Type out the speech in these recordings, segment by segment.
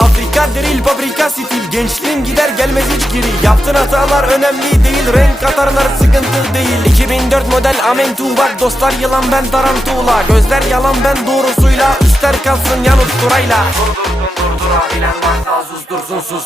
Afrika drill, fabrika stil Gençliğin gider gelmez hiç geri. Yaptığın hatalar önemli değil. Renk katarlar sıkıntı değil. 2004 model Amentu Bak dostlar yılan ben tarantula. Gözler yalan ben doğrusuyla. İster kalsın yan usturayla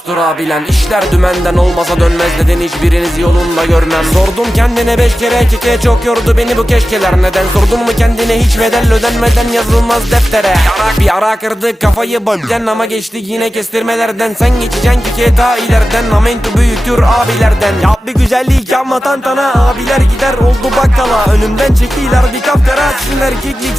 susturabilen İşler dümenden olmasa dönmez Neden hiçbiriniz yolunda görmem. Sordum kendine beş kere keke Çok yordu beni bu keşkeler. Neden? Sordun mu kendine hiç bedel ödenmeden Yazılmaz deftere. Yarak bir ara kırdı kafayı bölden Ama geçti yine kestirmelerden. Sen geçeceksin kike daha ileriden Amento büyüktür abilerden. Yap bir güzellik yapma tantana Abiler gider oldu bakkala. Önümden çektiler bir kapkara Sizin erkeklik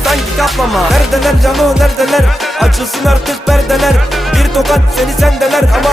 sanki kaplama. Neredeler cano neredeler? Açılsın artık perdeler. Bir tokat seni sendeler ama